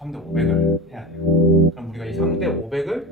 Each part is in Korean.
3대 500을 해야 돼요. 그럼 우리가 이 3대 500을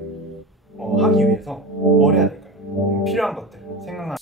어, 하기 위해서 뭘 해야 될까요? 음, 필요한 것들 생각나.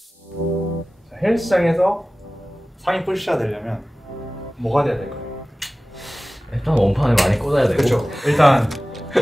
자, 헬스장에서 상위 푸시가 되려면 뭐가 돼야 될까요? 일단 원판을 많이 꽂아야 되고 그렇죠. 일단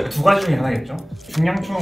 두 가지 중에 하나겠죠. 중량충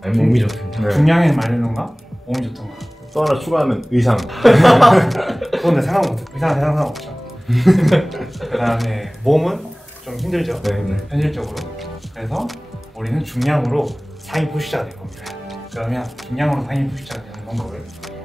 아니, 몸이 좋습니다. 네. 중량에 마르던가 몸이 좋던가. 또 하나 추가하면 의상. 그건 내 생각 못 의상은 상상 없죠. 그다음에 몸은 좀 힘들죠. 네, 네. 현실적으로. 그래서 우리는 중량으로 상위 푸시자가 될 겁니다. 그러면 중량으로 상위 푸시자가 되는 방법을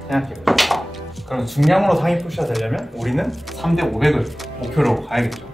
생각해 보죠. 그럼 중량으로 상위 푸시자 되려면 우리는 3대 500을 목표로 가야겠죠.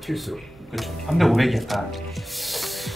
필수. 그렇죠. 3대 500이 약간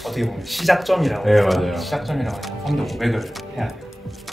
어떻게 보면 시작점이라고 네, 맞아요. 시작점이라고 해서 3대 500을 해야 돼요.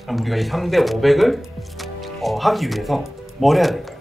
그럼 우리가 이 3대 500을 어, 하기 위해서 뭘 해야 될까요?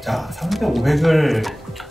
자, 3대 500을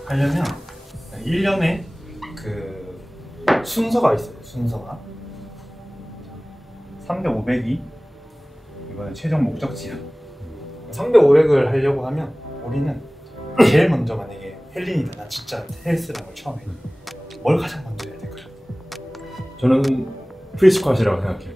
하려면 1년에 그 순서가 있어요. 순서가 3대 500이 이거는 최종 목적지야. 3대 500을 하려고 하면 우리는 제일 먼저 만약에 헬린이다. 나 진짜 걸 처음 해. 뭘 가장 먼저 해야 될까요? 저는 프리스쿼시라고 생각해요.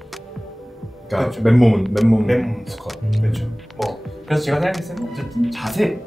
그러니까 그렇죠. 맨몸은 맨몸 맨몸 스쿼트. 음. 그렇죠. 뭐 그래서 제가 생각했을 때는 어쨌든 자세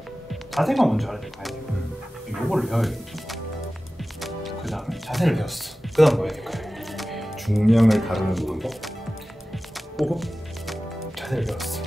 자세가 먼저 알아야 될거 아니에요. 음. 요거를 배워야겠죠. 그 다음에 자세를 배웠어. 그 다음 뭐 해야 될까요? 중량을 다루는 방법. 호흡. 자세를 배웠어.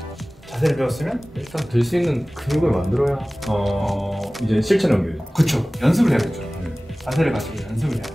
자세를 배웠으면 일단 들 수 있는 근육을 만들어야 어 이제 실천 연결. 그쵸 연습을 해야겠죠. 음. 자세를 가지고 연습을 해야 돼.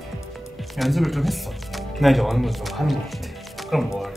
연습을 좀 했어. 나 이제 어느 정도 좀 하는 것 같아. 그럼 뭐 할래?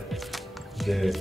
이제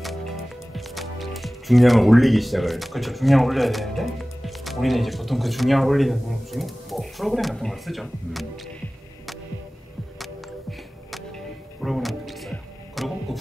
중량을 올리기 시작을. 그렇죠. 중량을 올려야 되는데 우리는 이제 보통 그 중량을 올리는 방법 중에 뭐 프로그램 같은 걸 쓰죠. 음.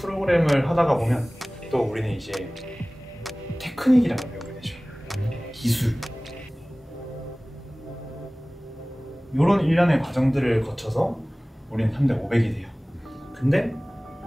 프로그램을 하다가 보면 또 우리는 이제 테크닉이라는 걸 배우게 되죠. 기술. 이런 일련의 과정들을 거쳐서 우리는 3대 500이 돼요. 근데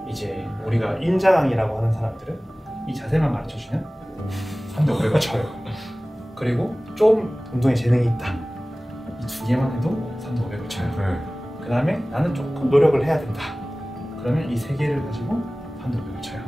이제 우리가 인자강이라고 하는 사람들은 이 자세만 가르쳐주면 3대 500을 쳐요. 그리고 좀 운동에 재능이 있다. 이 두 개만 해도 3대 500을 쳐요. 네. 그 다음에 나는 조금 노력을 해야 된다. 그러면 이 세 개를 가지고 3대 500을 쳐요.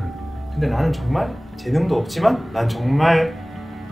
근데 나는 정말 재능도 없지만 난 정말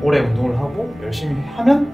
오래 운동을 하고 열심히 하면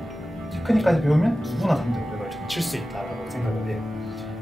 테크닉까지 배우면 누구나 3대 500을 칠 수 있다라고 생각을 해요.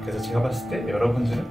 그래서 제가 봤을 때 여러분들은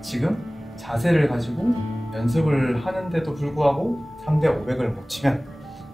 지금 자세를 가지고 연습을 하는데도 불구하고 3대 500을 못 치면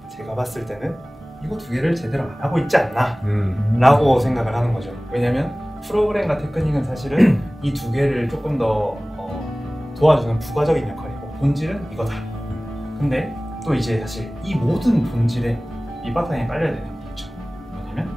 제가 봤을 때는 이거 두 개를 제대로 안 하고 있지 않나 음. 라고 생각을 하는 거죠. 왜냐면 프로그램과 테크닉은 사실은 이 두 개를 조금 더 어, 도와주는 부가적인 역할이고 본질은 이거다. 근데 또 이제 사실 이 모든 본질에 이 바탕에 깔려야 되는 게 있죠. 뭐냐면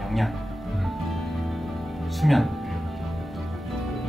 영양, 수면,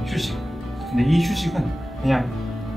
휴식. 근데 이 휴식은 그냥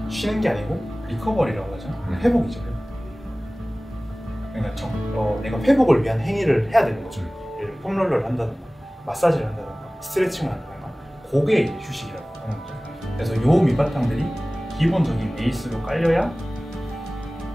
쉬는 게 아니고 리커버리라고 하죠. 음. 회복이죠. 회복. 그러니까 정, 어, 내가 회복을 위한 행위를 해야 되는 거죠. 예를 들어 폼롤러를 한다든가 마사지를 한다든가 스트레칭을 한다든가 그게 이제 휴식이라고 하는 거죠. 그래서 요 밑바탕들이 기본적인 베이스로 깔려야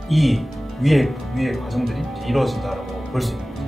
이 위에 위의 과정들이 이제 이루어진다라고 볼 수 있는 거죠.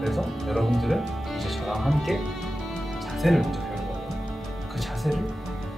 그래서 여러분들은 이제 저랑 함께 자세를 먼저 배울 거고요. 그 자세를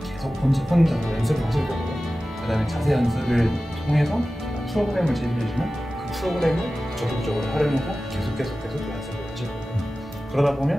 계속 혼자 혼자 연습을 하실 거고요. 그다음에 자세 연습을 통해서 프로그램을 제시해주면 그 프로그램을 적극적으로 활용해서 계속 계속 계속 연습을 하실 거고요. 그러다 보면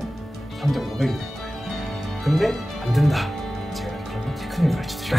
3대 500이 될 거예요. 근데 안 된다. 제가 그러면 테크닉을 가르쳐 드릴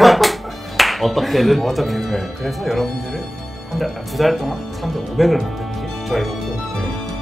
거예요. 어떻게든 뭐 어떻게? 네. 그래서 여러분들을 한 달, 두 달 동안 3대 500을 만드는 게 저의 목표입니다.